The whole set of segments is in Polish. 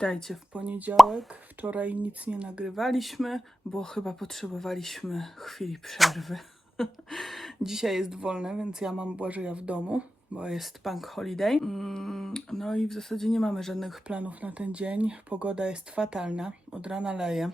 Witajcie w poniedziałek. Wczoraj nic nie nagrywaliśmy, bo chyba potrzebowaliśmy chwili przerwy. Dzisiaj jest wolne, więc ja mam Błażeja w domu, bo jest bank holiday. Mm, No i w zasadzie nie mamy żadnych planów na ten dzień. Pogoda jest fatalna, od rana leje.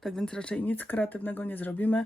Tak więc raczej nic kreatywnego nie zrobimy.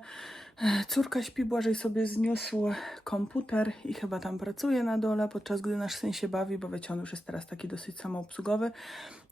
Córka śpi, Błażej sobie zniósł komputer i chyba tam pracuje na dole, podczas gdy nasz syn się bawi, bo wiecie, on już jest teraz taki dosyć samoobsługowy.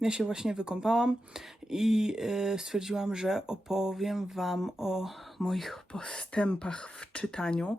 Ja się właśnie wykąpałam i y, stwierdziłam, że opowiem Wam o moich postępach w czytaniu.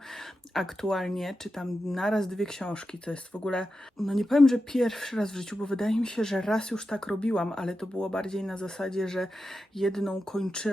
Aktualnie czytam naraz dwie książki, to jest w ogóle, no nie powiem, że pierwszy raz w życiu, bo wydaje mi się, że raz już tak robiłam, ale to było bardziej na zasadzie, że jedną kończyłam,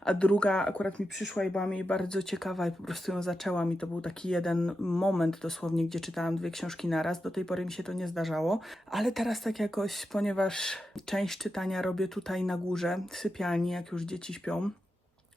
a druga akurat mi przyszła i byłam jej bardzo ciekawa i po prostu ją zaczęłam i to był taki jeden moment dosłownie, gdzie czytałam dwie książki naraz. Do tej pory mi się to nie zdarzało, ale teraz tak jakoś, ponieważ część czytania robię tutaj na górze, w sypialni, jak już dzieci śpią,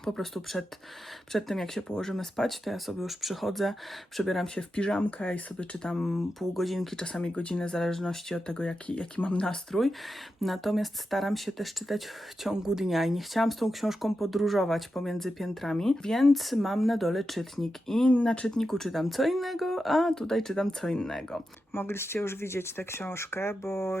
po prostu przed, przed tym, jak się położymy spać, to ja sobie już przychodzę, przebieram się w piżamkę i sobie czytam pół godzinki, czasami godzinę, w zależności od tego, jaki, jaki mam nastrój. Natomiast staram się też czytać w ciągu dnia i nie chciałam z tą książką podróżować pomiędzy piętrami, więc mam na dole czytnik i na czytniku czytam co innego, a tutaj czytam co innego. Mogliście już widzieć tę książkę, bo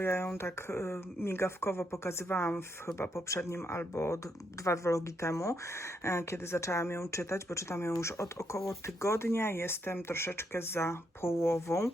ja ją tak y, migawkowo pokazywałam w chyba poprzednim albo dwa vlogi temu, e, kiedy zaczęłam ją czytać, bo czytam ją już od około tygodnia, jestem troszeczkę za połową.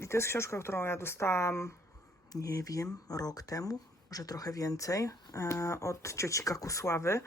I to jest książka, którą ja dostałam, nie wiem, rok temu, może trochę więcej, e, od cioci Kakusławy.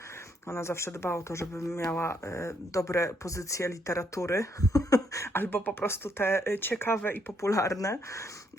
Ona zawsze dba o to, żebym miała e, dobre pozycje literatury, albo po prostu te e, ciekawe i popularne.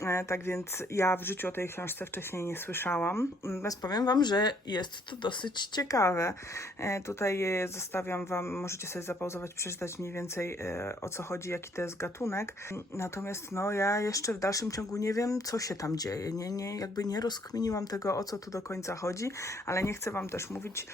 E, Tak więc ja w życiu o tej książce wcześniej nie słyszałam. Natomiast powiem Wam, że jest to dosyć ciekawe. E, Tutaj zostawiam Wam, możecie sobie zapauzować, przeczytać mniej więcej e, o co chodzi, jaki to jest gatunek. Natomiast no ja jeszcze w dalszym ciągu nie wiem, co się tam dzieje. Nie, nie, jakby nie rozkminiłam tego, o co tu do końca chodzi, ale nie chcę Wam też mówić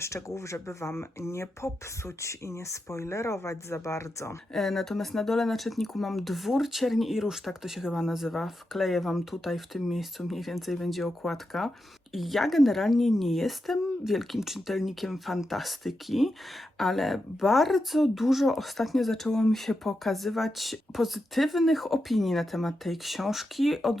szczegółów, żeby Wam nie popsuć i nie spoilerować za bardzo. Natomiast na dole na czytniku mam dwór cierni i róż, tak to się chyba nazywa. Wkleję Wam tutaj w tym miejscu mniej więcej będzie okładka. Ja generalnie nie jestem wielkim czytelnikiem fantastyki, ale bardzo dużo ostatnio zaczęło mi się pokazywać pozytywnych opinii na temat tej książki od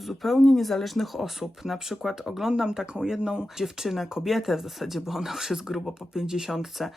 zupełnie niezależnych osób. Na przykład oglądam taką jedną dziewczynę, kobietę w zasadzie, bo ona już jest grubo po pięćdziesiątce,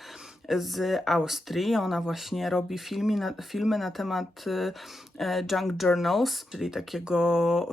z Austrii. Ona właśnie robi filmy na, filmy na temat y, e, junk journals, czyli takiego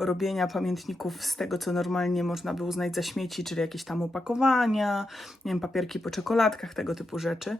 y, robienia pamiętników z tego, co normalnie można by uznać za śmieci, czyli jakieś tam opakowania, nie wiem, papierki po czekoladkach, tego typu rzeczy.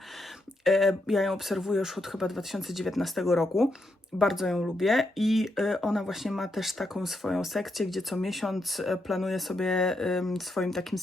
E, Ja ją obserwuję już od chyba 2019 roku. Bardzo ją lubię i e, ona właśnie ma też taką swoją sekcję, gdzie co miesiąc e, planuje sobie swoim takim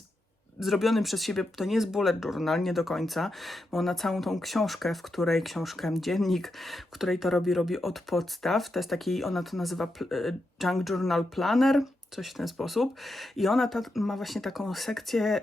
zrobionym przez siebie, to nie jest bullet journal, nie do końca, bo ona całą tą książkę, w której, książkę, dziennik, w której to robi, robi od podstaw. To jest taki, ona to nazywa e, Junk Journal Planner, coś w ten sposób. I ona ta, ma właśnie taką sekcję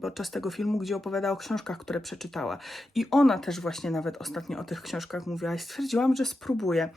podczas tego filmu, gdzie opowiada o książkach, które przeczytała. I ona też właśnie nawet ostatnio o tych książkach mówiła i stwierdziłam, że spróbuję.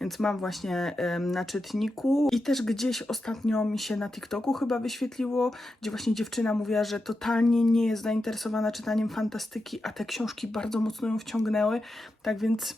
Więc mam właśnie na czytniku i też gdzieś ostatnio mi się na TikToku chyba wyświetliło, gdzie właśnie dziewczyna mówiła, że totalnie nie jest zainteresowana czytaniem fantastyki, a te książki bardzo mocno ją wciągnęły. Tak więc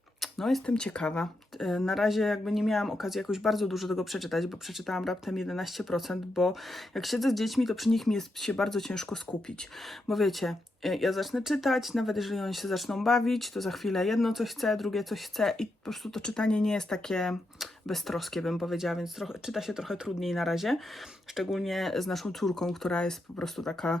no, jestem ciekawa. E, Na razie jakby nie miałam okazji jakoś bardzo dużo tego przeczytać, bo przeczytałam raptem 11%, bo jak siedzę z dziećmi, to przy nich mi jest się bardzo ciężko skupić. Bo wiecie, e, ja zacznę czytać, nawet jeżeli oni się zaczną bawić, to za chwilę jedno coś chce, drugie coś chce i po prostu to czytanie nie jest takie beztroskie, bym powiedziała, więc trochę, czyta się trochę trudniej na razie. Szczególnie z naszą córką, która jest po prostu taka,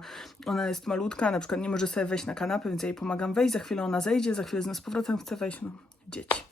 ona jest malutka, na przykład nie może sobie wejść na kanapę, więc ja jej pomagam wejść, za chwilę ona zejdzie, za chwilę z powrotem chce wejść, no dzieci.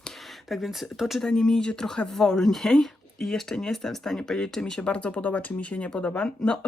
Tak więc to czytanie mi idzie trochę wolniej i jeszcze nie jestem w stanie powiedzieć, czy mi się bardzo podoba, czy mi się nie podoba. No,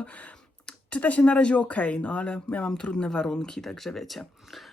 czyta się na razie ok, no ale ja mam trudne warunki, także wiecie.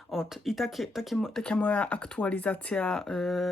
Od. I takie, takie, taka moja aktualizacja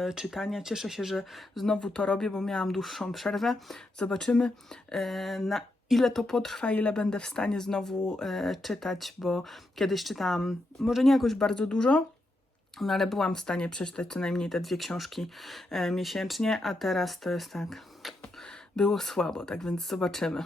y, czytania. Cieszę się, że znowu to robię, bo miałam dłuższą przerwę. Zobaczymy, y, na ile to potrwa, ile będę w stanie znowu y, czytać, bo kiedyś czytałam, może nie jakoś bardzo dużo, no ale byłam w stanie przeczytać co najmniej te dwie książki e, miesięcznie, a teraz to jest tak. Było słabo, tak więc zobaczymy.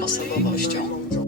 Osobowością.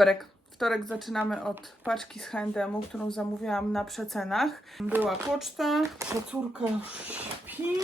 Dobry. Wtorek zaczynamy od paczki z H&M, którą zamówiłam na przecenach. Była poczta, że córka już śpi,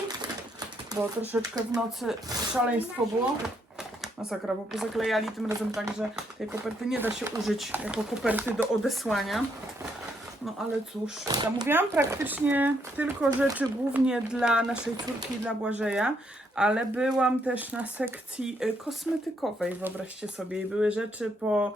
bo troszeczkę w nocy szaleństwo było. Masakra, bo pozaklejali tym razem tak, że tej koperty nie da się użyć jako koperty do odesłania. No ale cóż, zamówiłam praktycznie tylko rzeczy głównie dla naszej córki i dla Błażeja, ale byłam też na sekcji y, kosmetykowej, wyobraźcie sobie, i były rzeczy po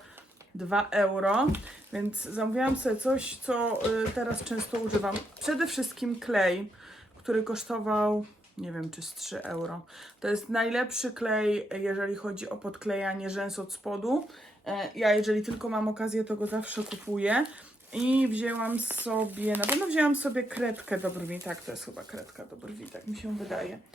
2 euro, więc zamówiłam sobie coś, co y, teraz często używam. Przede wszystkim klej, który kosztował, nie wiem czy z 3 euro. To jest najlepszy klej, jeżeli chodzi o podklejanie rzęs od spodu. E, Ja, jeżeli tylko mam okazję, to go zawsze kupuję. I wzięłam sobie, na pewno wzięłam sobie kredkę do brwi. Tak, to jest chyba kredka do brwi, tak mi się wydaje.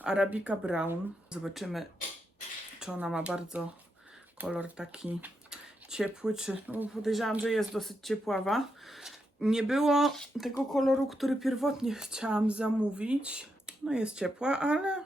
Arabika Brown. Zobaczymy, czy ona ma bardzo kolor taki ciepły, czy no podejrzewam, że jest dosyć ciepława. Nie było tego koloru, który pierwotnie chciałam zamówić. No jest ciepła, ale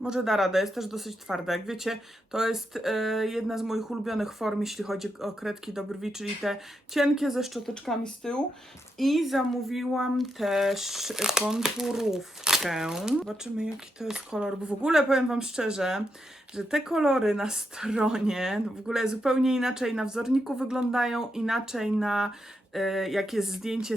może da radę. Jest też dosyć twarda. Jak wiecie, to jest e, jedna z moich ulubionych form, jeśli chodzi o kredki do brwi, czyli te cienkie ze szczoteczkami z tyłu. I zamówiłam też konturówkę. Zobaczymy, jaki to jest kolor, bo w ogóle powiem Wam szczerze, że te kolory na stronie w ogóle zupełnie inaczej na wzorniku wyglądają, inaczej na e, jak jest zdjęcie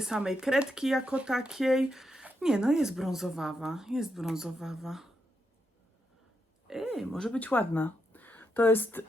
samej kredki jako takiej. Nie, no jest brązowawa, jest brązowawa. Ej, może być ładna. To jest.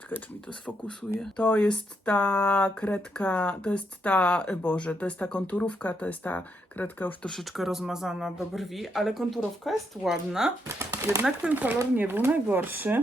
Czekaj, czy mi to sfokusuje? To jest ta kredka, to jest ta, e, Boże, to jest ta konturówka, to jest ta kredka już troszeczkę rozmazana do brwi, ale konturówka jest ładna. Jednak ten kolor nie był najgorszy.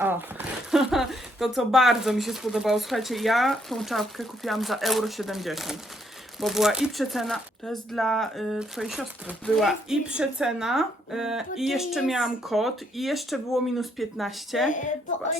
O, to co bardzo mi się spodobało. Słuchajcie, ja tą czapkę kupiłam za euro 70 bo była i przecena, to jest dla y, twojej siostry, była i przecena y, i jeszcze miałam kod i jeszcze było minus 15. E, bo, Zobacz.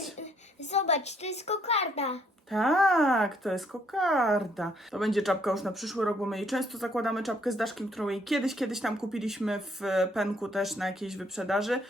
e, zobacz, to jest kokarda. Tak, to jest kokarda. To będzie czapka już na przyszły rok, bo my jej często zakładamy czapkę z Daszkiem, którą jej kiedyś, kiedyś tam kupiliśmy w Penku też na jakiejś wyprzedaży.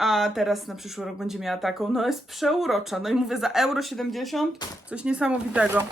A teraz na przyszły rok będzie miała taką, no jest przeurocza. No i mówię za euro 70, coś niesamowitego.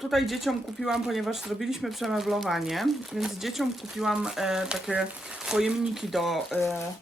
Tutaj dzieciom kupiłam, ponieważ zrobiliśmy przemeblowanie, więc dzieciom kupiłam e, takie pojemniki do e,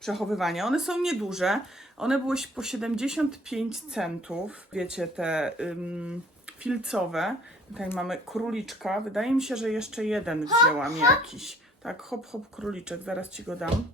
przechowywania. One są nieduże. One były po 75 centów. Wiecie, te ym, filcowe. Tutaj mamy króliczka. Wydaje mi się, że jeszcze jeden wzięłam jakiś. Tak, hop, hop, króliczek. Zaraz ci go dam.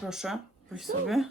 Proszę, weź sobie.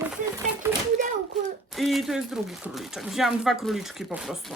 No to jest takie pudełko. I tu jest drugi króliczek. Wzięłam dwa króliczki po prostu.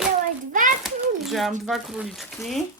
Wzięłaś dwa króli. Wzięłam dwa króliczki.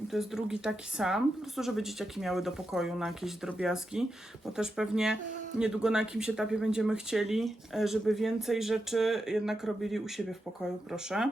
I to jest drugi taki sam, po prostu żeby dzieciaki miały do pokoju na jakieś drobiazgi, bo też pewnie niedługo na jakimś etapie będziemy chcieli, e, żeby więcej rzeczy jednak robili u siebie w pokoju, proszę.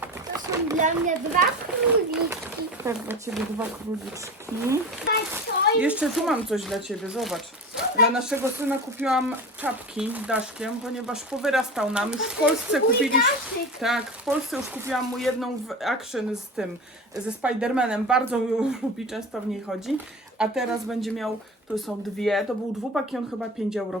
Są dla mnie dwa króliki. Tak, dla Ciebie dwa króliczki. Patrz, to I jest... Jeszcze tu mam coś dla Ciebie, zobacz. Dla naszego syna kupiłam czapki z daszkiem, ponieważ powyrastał nam. Już w Polsce kupiliśmy... Daszek. Tak, w Polsce już kupiłam mu jedną w Action z tym, ze Spidermanem. Bardzo ją lubi, często w niej chodzi. A teraz będzie miał, to są dwie, to był dwupak i on chyba 5 euro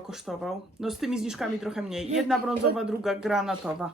kosztował. No z tymi zniżkami trochę mniej. Jedna brązowa, druga granatowa.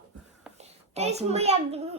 To jest tu moja... gr-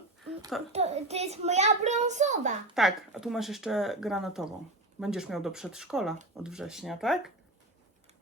To, To, to jest moja brązowa. tak, a tu masz jeszcze granatową. Będziesz miał do przedszkola od września, tak?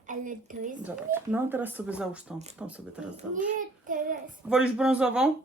Ale to jest... Zobacz. No teraz sobie załóż tą, tą sobie teraz załóż. Nie, teraz... Wolisz brązową?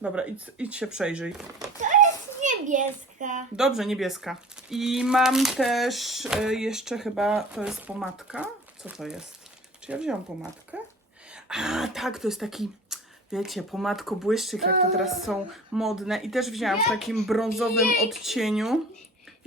Dobra, idź, idź się przejrzyj. To jest niebieska. Dobrze, niebieska. I mam też y, jeszcze chyba, to jest pomadka. Co to jest? Czy ja wzięłam pomadkę? A, tak, to jest taki, wiecie, pomadko błyszczyk, jak to teraz są modne. I też wzięłam w takim brązowym odcieniu.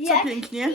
Co pięknie?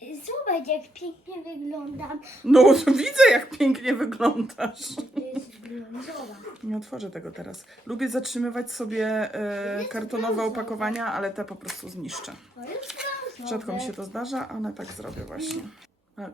Zobacz, jak pięknie wyglądam. No, widzę, jak pięknie wyglądasz. To jest brązowa. Nie otworzę tego teraz. Lubię zatrzymywać sobie e, kartonowe opakowania, ale te po prostu zniszczę. To jest Rzadko mi się to zdarza, ale tak zrobię właśnie.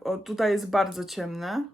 O, tutaj jest bardzo ciemne.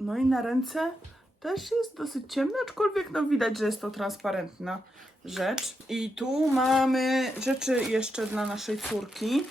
No i na ręce też jest dosyć ciemne, aczkolwiek no widać, że jest to transparentna rzecz. I tu mamy rzeczy jeszcze dla naszej córki.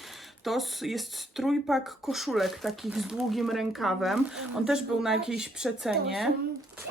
To jest trójpak koszulek takich z długim rękawem. On też był na jakiejś przecenie.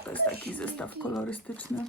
To jest taki zestaw kolorystyczny.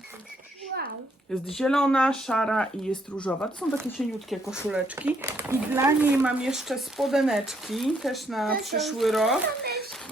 Wow. Jest zielona, szara i jest różowa. To są takie cieniutkie koszuleczki. I dla niej mam jeszcze spodeneczki, też na przyszły rok.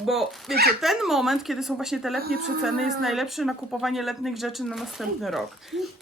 Bo wiecie, ten moment, kiedy są właśnie te letnie przeceny, jest najlepszy na kupowanie letnich rzeczy na następny rok.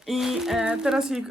I e, teraz, jej, y,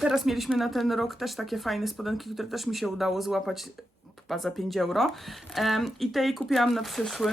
teraz mieliśmy na ten rok też takie fajne spodenki, które też mi się udało złapać chyba za 5 euro. Em, I te jej kupiłam na przyszły.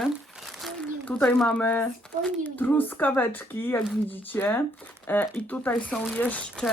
Tutaj mamy truskaweczki, jak widzicie. E, I tutaj są jeszcze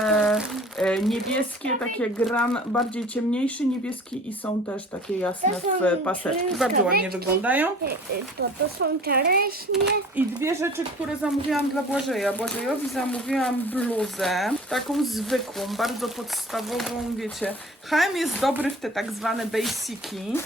e, niebieskie, takie gran, bardziej ciemniejszy niebieski i są też takie jasne w paseczki. Bardzo ładnie wyglądają. To, to są czereśnie. I dwie rzeczy, które zamówiłam dla Błażeja. Błażejowi zamówiłam bluzę, taką zwykłą, bardzo podstawową, wiecie. H&M jest dobry w te tak zwane basiki.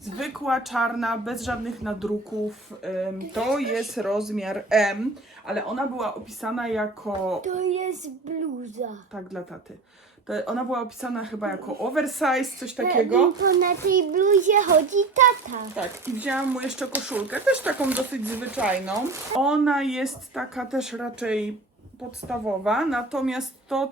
Zwykła, czarna, bez żadnych nadruków. Ym, To jest rozmiar M, ale ona była opisana jako To jest bluza. tak dla taty. To ona była opisana chyba jako oversize, coś takiego. To na tej bluzie chodzi tata. Tak, i wzięłam mu jeszcze koszulkę, też taką dosyć zwyczajną. Ona jest taka też raczej podstawowa, natomiast to,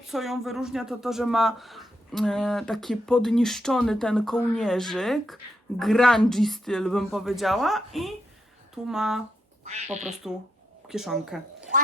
co ją wyróżnia, to to, że ma e, taki podniszczony ten kołnierzyk, grungy styl bym powiedziała i tu ma po prostu kieszonkę.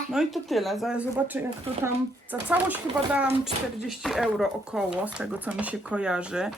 No i to tyle. Zaraz zobaczę, jak to tam. Za całość chyba dałam 40 euro około, z tego co mi się kojarzy.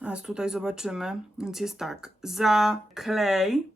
Teraz tutaj zobaczymy. Więc jest tak. Za klej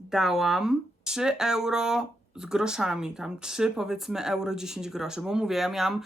dałam 3 euro z groszami. Tam 3 powiedzmy euro 10 groszy. Bo mówię, ja miałam.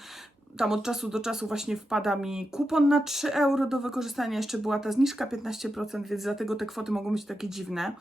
Tam od czasu do czasu właśnie wpada mi kupon na 3 euro do wykorzystania. Jeszcze była ta zniżka 15%, więc dlatego te kwoty mogą być takie dziwne.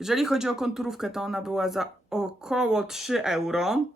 Jeżeli chodzi o konturówkę, to ona była za około 3 euro.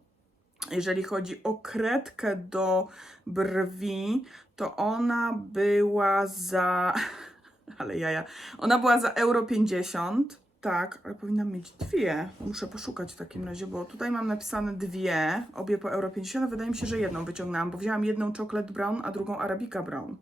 Jeżeli chodzi o kredkę do brwi, to ona była za. Ale jaja. Ona była za euro 50. Tak, ale powinnam mieć dwie. Muszę poszukać w takim razie, bo tutaj mam napisane dwie, obie po euro 50. ale Wydaje mi się, że jedną wyciągnęłam, bo wzięłam jedną chocolate brown, a drugą arabica brown.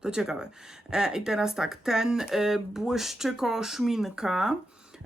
To ciekawe. E, I teraz tak, ten y, błyszczyko szminka,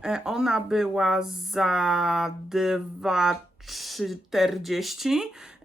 e, ona była za 2,40.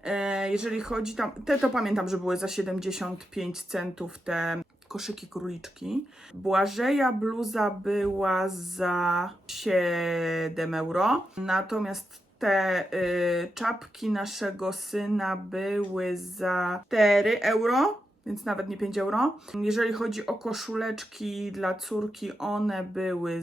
E, jeżeli chodzi tam, te to pamiętam, że były za 75 centów te koszyki króliczki. Błażeja bluza była za 7 euro. Natomiast te y, czapki naszego syna były za 4 euro. Więc nawet nie 5 euro. Jeżeli chodzi o koszuleczki dla córki, one były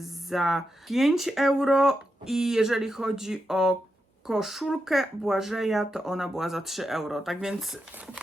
za 5 euro. I jeżeli chodzi o koszulkę Błażeja, to ona była za 3 euro. Tak więc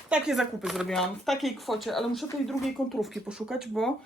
takie zakupy zrobiłam w takiej kwocie, ale muszę tej drugiej kontrówki poszukać, bo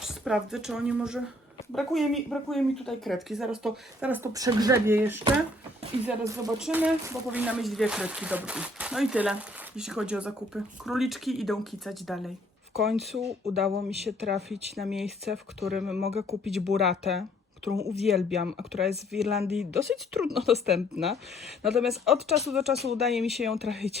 sprawdzę, czy oni może. Brakuje mi, brakuje mi tutaj kredki. Zaraz to, zaraz to przegrzebię jeszcze i zaraz zobaczymy, bo powinna mieć dwie kredki do brwi. No i tyle, jeśli chodzi o zakupy. Króliczki idą kicać dalej. W końcu udało mi się trafić na miejsce, w którym mogę kupić buratę, którą uwielbiam, a która jest w Irlandii dosyć trudno dostępna. Natomiast od czasu do czasu udaje mi się ją trafić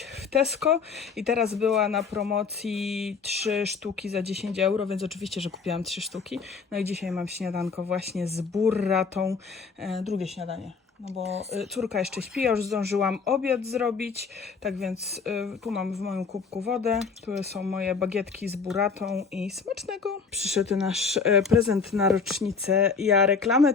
w Tesco i teraz była na promocji 3 sztuki za 10 euro, więc oczywiście, że kupiłam 3 sztuki. No i dzisiaj mam śniadanko właśnie z burratą, e, drugie śniadanie no bo y, córka jeszcze śpi, ja już zdążyłam obiad zrobić, tak więc y, tu mam w moim kubku wodę, tu są moje bagietki z buratą i smacznego. Przyszedł nasz e, prezent na rocznicę. Ja reklamę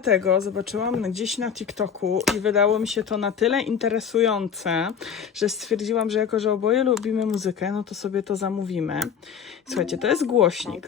tego zobaczyłam gdzieś na TikToku i wydało mi się to na tyle interesujące, że stwierdziłam, że jako, że oboje lubimy muzykę, no to sobie to zamówimy. Słuchajcie, to jest głośnik.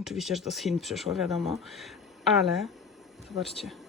Oczywiście, że to z Chin przyszło, wiadomo, ale zobaczcie.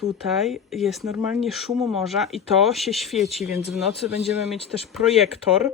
Tutaj jest normalnie szum morza i to się świeci, więc w nocy będziemy mieć też projektor,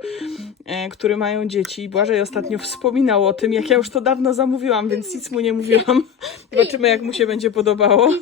e, który mają dzieci. Błażej ostatnio wspominał o tym, jak ja już to dawno zamówiłam, więc nic mu nie mówiłam. Zobaczymy, jak mu się będzie podobało.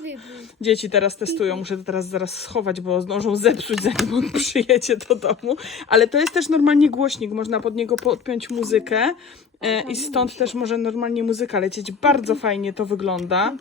Dzieci teraz testują, muszę to teraz zaraz schować, bo zdążą zepsuć, zanim on przyjedzie do domu. Ale to jest też normalnie głośnik, można pod niego podpiąć muzykę e, i stąd też może normalnie muzyka lecieć. Bardzo fajnie to wygląda.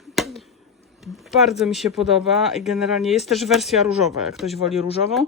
Bardzo mi się podoba. Generalnie jest też wersja różowa, jak ktoś woli różową.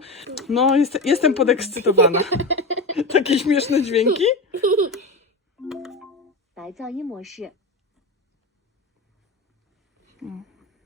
No, jest, jestem podekscytowana. Takie śmieszne dźwięki.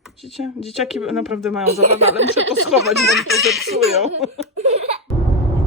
Widzicie? Hmm. Dzieciaki naprawdę mają zabawę, ale muszę to schować, bo mi to zepsują.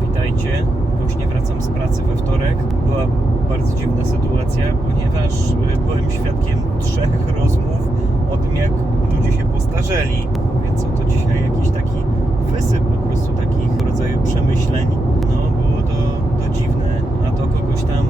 Witajcie. Właśnie wracam z pracy we wtorek. Była bardzo dziwna sytuacja, ponieważ y, byłem świadkiem trzech rozmów o tym, jak ludzie się postarzeli. Więc oto dzisiaj jakiś taki wysyp po prostu takich rodzaju przemyśleń. No, było to, to dziwne. A to kogoś tam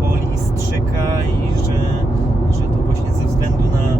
boli, strzyka i że, że to właśnie ze względu na,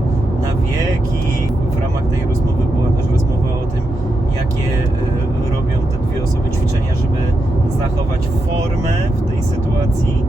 na wiek i w ramach tej rozmowy była też rozmowa o tym, jakie y, robią te dwie osoby ćwiczenia, żeby zachować formę w tej sytuacji.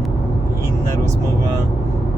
Inna rozmowa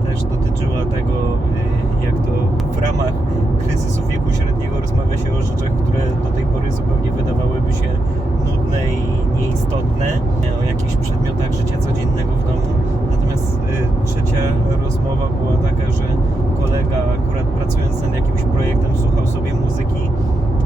też dotyczyła tego, y, jak to w ramach kryzysu wieku średniego rozmawia się o rzeczach, które do tej pory zupełnie wydawałyby się nudne i nieistotne, o jakichś przedmiotach życia codziennego w domu. Natomiast y, trzecia rozmowa była taka, że kolega akurat pracując nad jakimś projektem słuchał sobie muzyki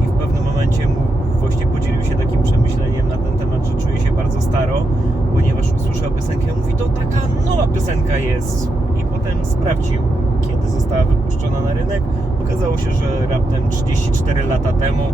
i w pewnym momencie mu właśnie podzielił się takim przemyśleniem na ten temat, że czuje się bardzo staro, ponieważ usłyszał piosenkę i mówi, to taka nowa piosenka jest. I potem sprawdził, kiedy została wypuszczona na rynek. Okazało się, że raptem 34 lata temu.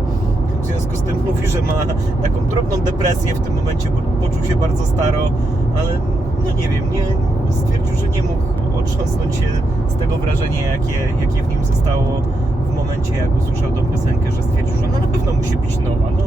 W związku z tym mówi, że ma taką drobną depresję w tym momencie, poczuł się bardzo staro, ale no nie wiem, nie, stwierdził, że nie mógł otrząsnąć się z tego wrażenia, jakie, jakie w nim zostało w momencie, jak usłyszał tą piosenkę, że stwierdził, że ona na pewno musi być nowa. No,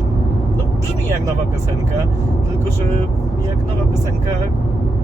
no brzmi jak nowa piosenka, tylko że jak nowa piosenka,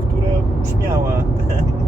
która brzmiała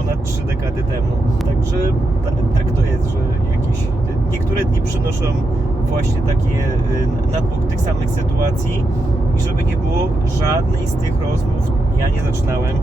ponad trzy dekady temu. Także ta, tak to jest, że jakieś niektóre dni przynoszą właśnie takie y, natłok tych samych sytuacji i żeby nie było żadnej z tych rozmów, ja nie zaczynałem.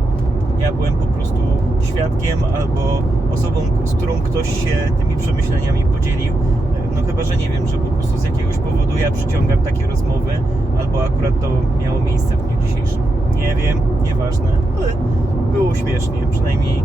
Ja byłem po prostu świadkiem albo osobą, z którą ktoś się tymi przemyśleniami podzielił. No chyba, że nie wiem, że po prostu z jakiegoś powodu ja przyciągam takie rozmowy, albo akurat to miało miejsce w dniu dzisiejszym. Nie wiem, nieważne, ale było śmiesznie, przynajmniej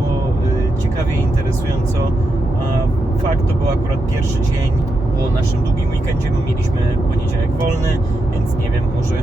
było y, ciekawie i interesująco. A fakt to był akurat pierwszy dzień po naszym długim weekendzie, bo mieliśmy poniedziałek wolny, więc nie wiem, może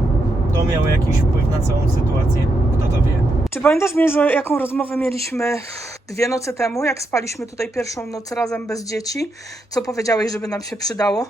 to miało jakiś wpływ na całą sytuację. Kto to wie? Czy pamiętasz mnie, że jaką rozmowę mieliśmy dwie noce temu, jak spaliśmy tutaj pierwszą noc razem bez dzieci? Co powiedziałeś, żeby nam się przydało?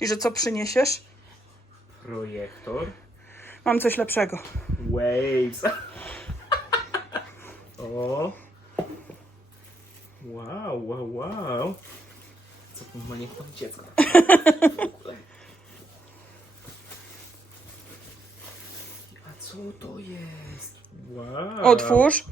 I że co przyniesiesz? Projektor. Mam coś lepszego. Waves. o. Wow, wow, wow. Co tu ma niech tam dziecko? A co to jest? Wow. Otwórz.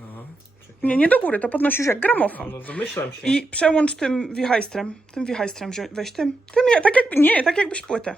No, czekaj. Nie, nie do góry, to podnosisz jak A, gramofon. no domyślam się. I przełącz tym wichajstrem. Tym wichajstrem wziąć. Weź tym. Tym, nie, tak jakby, nie, tak jakbyś płytę.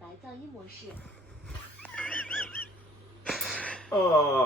白噪音模式。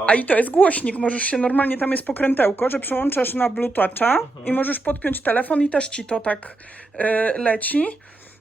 A i to jest głośnik, możesz się normalnie, tam jest pokrętełko, że przełączasz na Bluetootha i możesz podpiąć telefon i też ci to tak e, leci.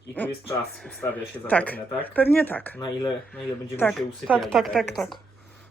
I tu jest czas, ustawia się Tak. zapewne, tak? Pewnie tak. Na ile, na ile będziemy Tak, się usypiali. tak, tak, tak, Więc- tak.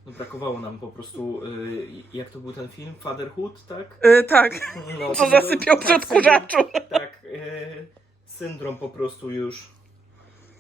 No brakowało nam po prostu, y, jak to był ten film? Fatherhood, tak? E, tak, No, co to zasypiał tak, przy odkurzaczu. Syndrom, tak, y, syndrom po prostu już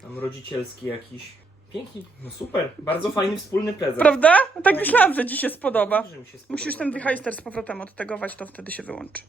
tam rodzicielski jakiś. Piękny, no super, bardzo fajny wspólny prezent. Prawda? Tak myślałam, że ci się spodoba. Że mi się spodoba. Musisz ten wichajster z powrotem odtegować, to wtedy się wyłączy.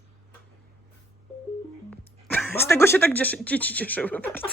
Z tego się tak dzieszy, dzieci cieszyły bardzo.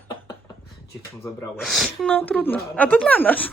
Dzieciom zabrałem. No trudno. A to dla nas.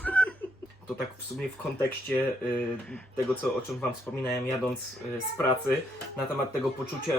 To tak w sumie w kontekście y, tego, co, o czym wam wspominałem jadąc y, z pracy, na temat tego poczucia,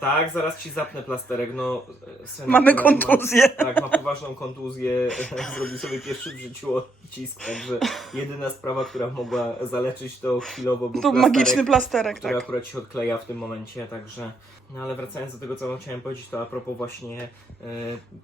Tak, zaraz ci zapnę plasterek, no... e, syn Mamy akurat ma- kontuzję. Tak, ma poważną kontuzję, zrobił sobie pierwszy w życiu odcisk, także jedyna sprawa, która mogła zaleczyć to chwilowo był To plasterek, magiczny plasterek, który tak. akurat się odkleja w tym momencie, także... No ale wracając do tego, co wam chciałem powiedzieć, to a propos właśnie e,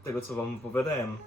tego, co wam opowiadałem,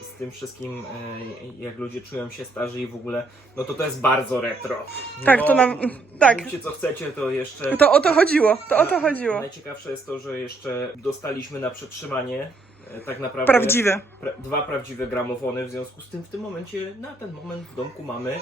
e, z tym wszystkim, e, jak ludzie czują się starzy i w ogóle, no to to jest bardzo retro. Tak, no, to nam- tak. Mówcie co chcecie, to jeszcze... To o to chodziło, to o to Na- chodziło. Najciekawsze jest to, że jeszcze dostaliśmy na przetrzymanie e, tak naprawdę Prawdziwe. pra dwa prawdziwe gramofony, w związku z tym w tym momencie, na ten moment w domku mamy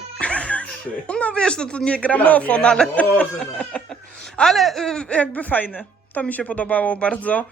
trzy. No wiesz, no to nie gramofon, Ja ale, Boże, no. ale y, jakby fajny. To mi się podobało bardzo.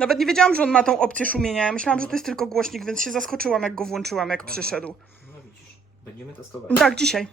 Nawet nie wiedziałam, że on ma tą opcję szumienia. Ja myślałam, że to jest tylko głośnik, więc się zaskoczyłam, jak go włączyłam, jak przyszedł. no widzisz, będziemy testować. Tak, dzisiaj.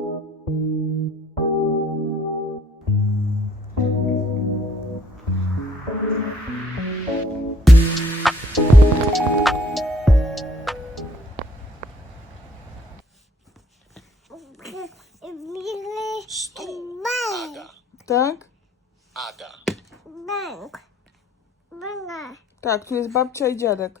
Tak, tu jest babcia i dziadek.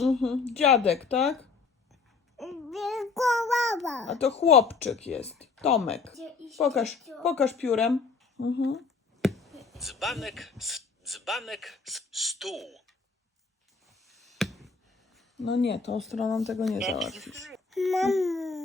Mhm. Dziadek, tak? Głowa. A to chłopczyk jest. Tomek. Pokaż, pokaż piórem. Mhm. Dzbanek, s- dzbanek, s- stół. No nie, tą stroną tego nie załatwisz.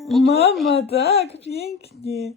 Mama. Mama, tak, pięknie.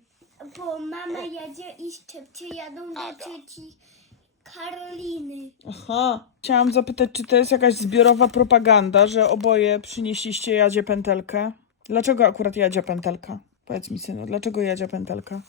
Bo mama jedzie i szczypcie jadą do cieci Karoliny. Aha. Chciałam zapytać, czy to jest jakaś zbiorowa propaganda, że oboje przynieśliście Jadzie pętelkę? Dlaczego akurat Jadzia pętelka? Powiedz mi, synu, dlaczego Jadzia pętelka?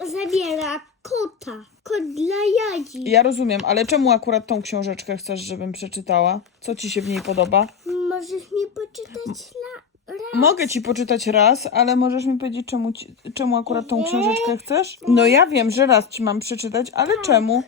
Zabiera kota. Kot dla Jadzi. Ja rozumiem, ale czemu akurat tą książeczkę chcesz, żebym przeczytała? Co ci się w niej podoba? Możesz mi poczytać la... Mogę ci poczytać raz, ale możesz mi powiedzieć, czemu, ci, czemu akurat tą książeczkę chcesz? No ja wiem, że raz ci mam przeczytać, ale czemu?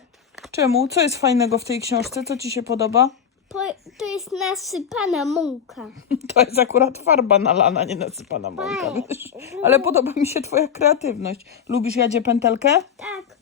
Czemu? Co jest fajnego w tej książce? Co ci się podoba? Po, to jest nasypana mąka. To jest akurat farba nalana, nie nasypana mąka, wiesz? Ale podoba mi się twoja kreatywność. Lubisz Jadzie pętelkę? Tak.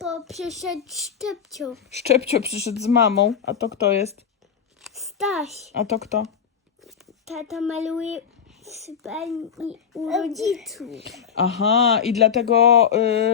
Bo przyszedł szczypciu. Szczepcio przyszedł z mamą. A to kto jest? Staś. A to kto? Tata maluje w sypialni u rodziców. Aha, i dlatego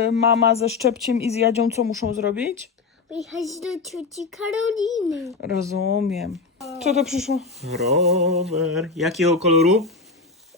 y, mama ze Szczepciem i z Jadzią co muszą zrobić? Wyjechać do cioci Karoliny. Rozumiem. Co to przyszło? Rower. Jakiego koloru?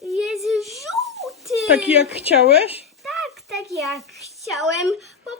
Jest żółty. Taki jak chciałeś? Tak, tak jak chciałem, bo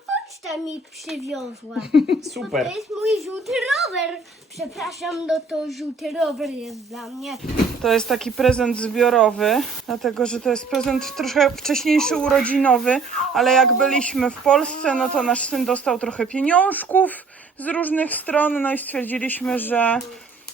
poczta mi przywiozła. Super. To jest mój żółty rower. Przepraszam, no to żółty rower jest dla mnie. To jest taki prezent zbiorowy, dlatego że to jest prezent trochę wcześniejszy urodzinowy, ale jak byliśmy w Polsce, no to nasz syn dostał trochę pieniążków z różnych stron, no i stwierdziliśmy, że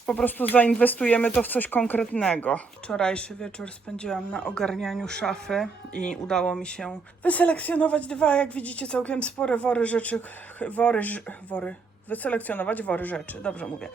po prostu zainwestujemy to w coś konkretnego. Wczorajszy wieczór spędziłam na ogarnianiu szafy i udało mi się wyselekcjonować dwa, jak widzicie, całkiem spore wory rzeczy, wory, wory, wyselekcjonować wory rzeczy, dobrze mówię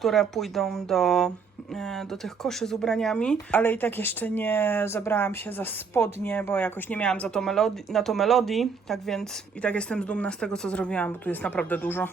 które pójdą do, e, do tych koszy z ubraniami, ale i tak jeszcze nie zabrałam się za spodnie, bo jakoś nie miałam za to melodii, na to melodii, tak więc i tak jestem dumna z tego, co zrobiłam, bo tu jest naprawdę dużo.